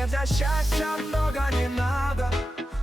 Мне для счастья много не надо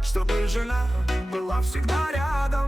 Чтобы жена была всегда рядом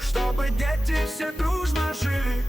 Чтобы дети все дружно жили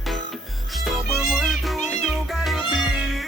Чтобы мы друг друга любили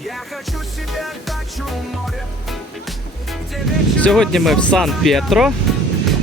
Я хочу себе дачу у моря Где вечером Сьогодні ми в Сан-Пєтро.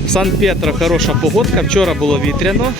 В Сан-Пєтро хороша погодка. Вчора було вітряно.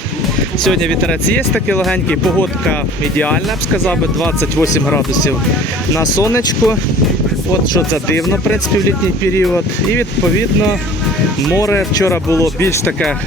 Сьогодні вітерець є такий легенький. Погодка ідеальна, я б сказав би, 28 градусів на сонечку. От що це дивно, в принципі, в літній період. І відповідно море вчора було більш таке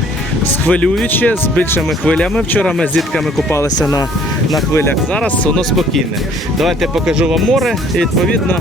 схвилююче, з більшими хвилями. Вчора ми з дітками купалися на, на хвилях. Зараз воно спокійне. Давайте я покажу вам море і відповідно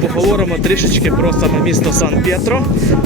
поговоримо трішечки про саме місто Сан-Пєтро,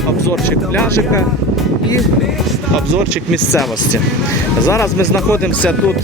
обзорчик пляжика і обзорчик місцевості. Зараз ми знаходимося тут,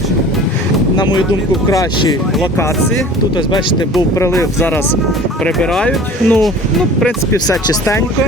на мою думку, в кращій локації. Тут, ось бачите, був прилив, зараз прибирають. Ну, ну в принципі, все чистенько.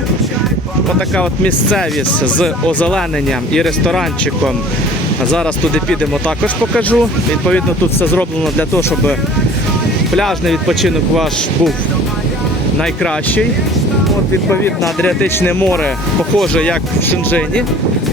Отака от місцевість з озелененням і ресторанчиком. Зараз туди підемо, також покажу. Відповідно, тут все зроблено для того, щоб пляжний відпочинок ваш був найкращий. От, відповідно, Адріатичне море похоже як в Шенжені.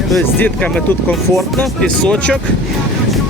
Тобто з дітками тут комфортно, пісочок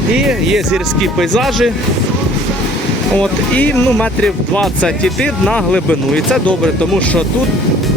і є гірські пейзажі. От, і ну, метрів 20 іти на глибину. І це добре, тому що тут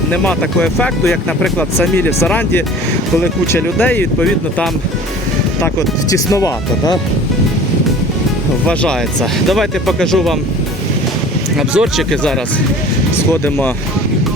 нема такого ефекту, як, наприклад, в Самілі в Саранді, коли куча людей, відповідно там так от тісновато да? вважається. Давайте покажу вам обзорчики зараз. Сходимо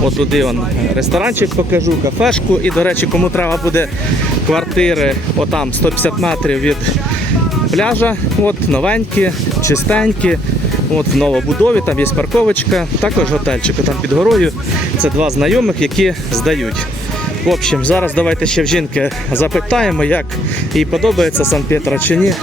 отуди он, ресторанчик покажу, кафешку. І, до речі, кому треба буде квартири, отам 150 метрів від пляжа. От новенькі, чистенькі. От в новобудові, там є парковочка, також готельчик там під горою. Це два знайомих, які здають. В общем, зараз давайте ще в жінки запитаємо, як їй подобається Сан-Петро чи ні.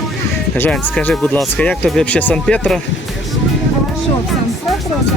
Жань, скажи, будь ласка, як тобі взагалі Сан-Петро? Хорошо, Оксан, сразу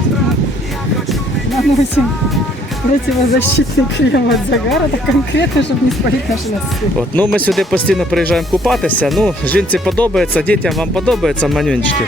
наносим противозащитный крем от загара, так конкретно, чтобы не спалить наши носы. От, ну ми сюди постійно приїжджаємо купатися. Ну, жінці подобається, дітям вам подобається манюнчики.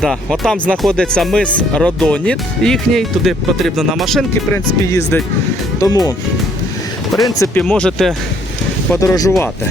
Да. От там знаходиться мис Родоніт їхній, туди потрібно на машинки в принципі, їздити. Тому, в принципі, можете подорожувати.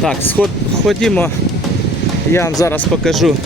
Так, сход, ходімо, я вам зараз покажу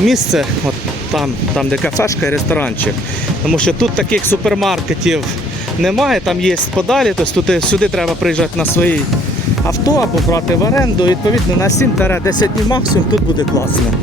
місце, от там, там, де кафешка і ресторанчик. Тому що тут таких супермаркетів немає, там є подалі, тобто туди, сюди треба приїжджати на своїй авто або брати в оренду. Відповідно, на 7-10 днів максимум тут буде класно.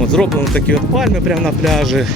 От, зроблено такі от пальми прямо на пляжі.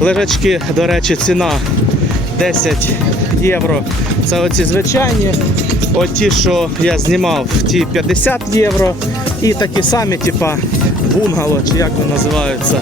Лежачки, до речі, ціна 10 євро. Це оці звичайні. От ті, що я знімав, ті 50 євро. І такі самі, типа бунгало, чи як вони називаються.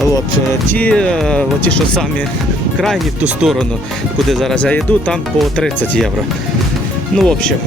От, е, ті, е, от ті, що самі крайні в ту сторону, куди зараз я йду, там по 30 євро. Ну, в общем,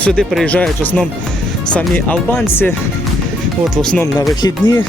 сюди приїжджають в основному самі албанці, от, в основному на вихідні,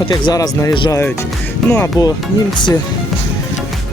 от як зараз наїжджають, ну або німці,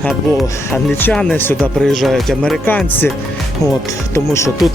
або англічани, сюди приїжджають американці, от, тому що тут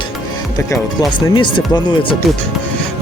таке от класне місце. Планується тут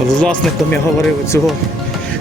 з власником я говорив цього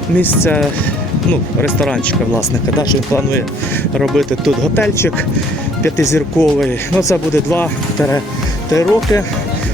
місця, ну, ресторанчика власника, да, що він планує робити тут готельчик п'ятизірковий. Ну, це буде 2-3 роки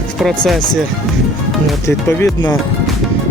в процесі. От, відповідно,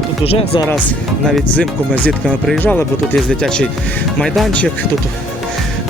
тут уже зараз навіть взимку ми з дітками приїжджали, бо тут є дитячий майданчик, тут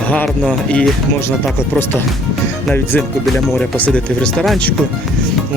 гарно і можна так от просто навіть взимку біля моря посидіти в ресторанчику,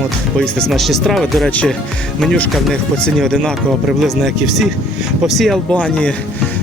от, поїсти смачні страви. До речі, менюшка в них по ціні одинакова, приблизно як і всі, по всій Албанії.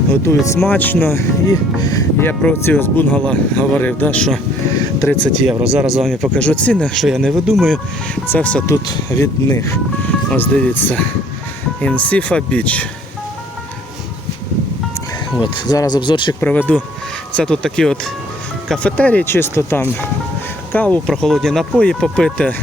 Готують смачно. І я про ці ось бунгало говорив, да, що 30 євро. Зараз вам я покажу ціни, що я не видумую. Це все тут від них. Ось дивіться. Інсіфа Біч. От, зараз обзорчик проведу. Це тут такі от кафетерії, чисто там каву, прохолодні напої попити.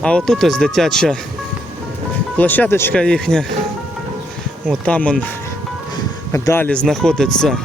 А отут ось дитяча площадочка їхня. От там он далі знаходиться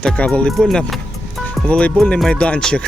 така волейбольна, волейбольний майданчик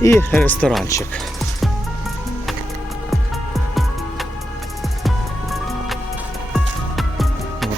і ресторанчик.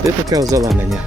От, і таке озеленення.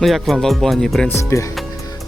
Ну як вам в Албанії, в принципі,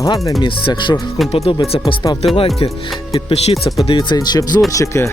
гарне місце. Якщо кому подобається, поставте лайки, підпишіться, подивіться інші обзорчики.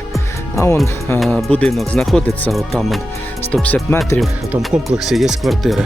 А он е, будинок знаходиться, от там 150 метрів, в тому комплексі є квартири.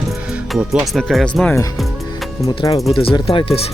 От, власника я знаю, кому треба буде, звертайтесь.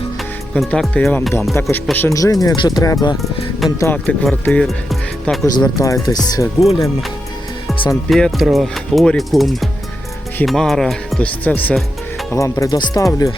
Контакти я вам дам. Також по Шенжині, якщо треба, контакти квартир. Також звертайтесь Голем, Сан-Пєтро, Орікум, Хімара. Тобто це все вам предоставлю.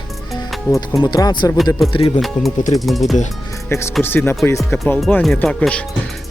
От, кому трансфер буде потрібен, кому потрібна буде екскурсійна поїздка по Албанії, також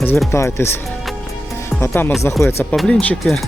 звертайтесь. А там знаходяться павлінчики.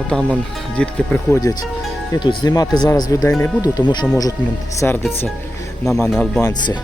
Отам он дітки приходять. І тут знімати зараз людей не буду, тому що можуть сердитися на мене албанці.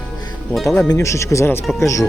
От, але менюшечку зараз покажу.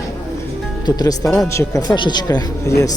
Тут ресторанчик, кафешечка є.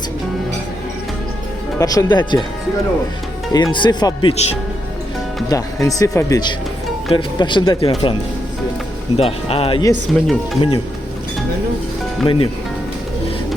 Першендеті. Sifa Beach. Да, in Sifa Beach. Per, першендеті, my. Да. А є меню? Меню. Меню.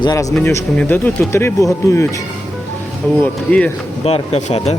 Зараз менюшку мені дадуть, тут рибу готують. От, і бар-кафе, да?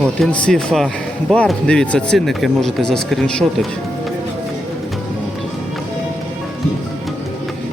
От, інсіфа бар, дивіться, цінники можете заскріншотити.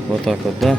От. Отак от, да?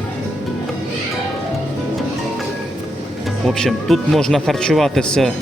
В общем, тут можна харчуватися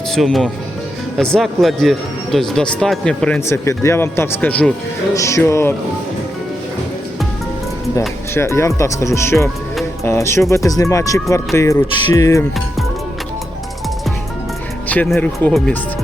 в цьому закладі, тобто достатньо, в принципі. Я вам так скажу, що Да. Я вам так скажу, що що будете знімати чи квартиру, чи, чи нерухомість,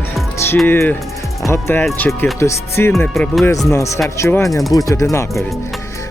чи готельчики, то ціни приблизно з харчуванням будуть одинакові.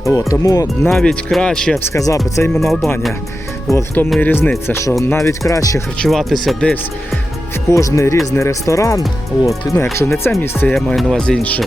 От, тому навіть краще, я б сказав, це іменно Албанія. От, в тому і різниця, що навіть краще харчуватися десь в кожний різний ресторан, от, ну, якщо не це місце, я маю на увазі інше,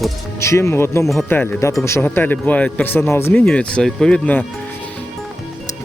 от, чим в одному готелі. Да? Тому що готелі бувають, персонал змінюється, відповідно.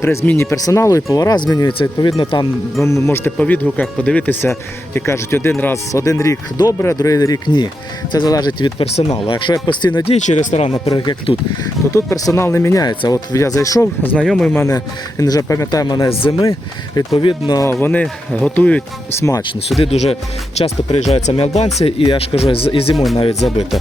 При зміні персоналу і повара змінюються. Відповідно, там ви можете по відгуках подивитися, які кажуть, один раз один рік добре, другий рік ні. Це залежить від персоналу. А якщо я постійно діючий ресторан, наприклад, як тут, то тут персонал не міняється. От я зайшов, знайомий в мене, він вже пам'ятає мене з зими. Відповідно, вони готують смачно. Сюди дуже часто приїжджають самі албанці, і я ж кажу, і зимою навіть забита.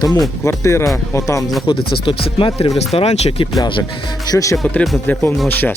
Тому квартира, отам знаходиться 150 метрів, ресторанчик і пляжик. Що ще потрібно для повного щастя?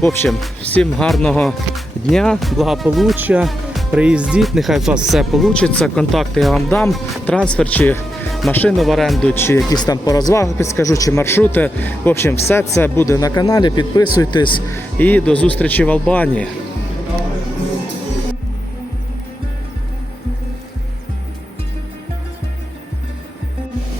В общем, всім гарного дня, благополуччя. Приїздіть, нехай у вас все вийде. Контакти я вам дам, трансфер чи машину в оренду, чи якісь там по розвагах підскажу, чи маршрути. В общем, все це буде на каналі. Підписуйтесь і до зустрічі в Албанії.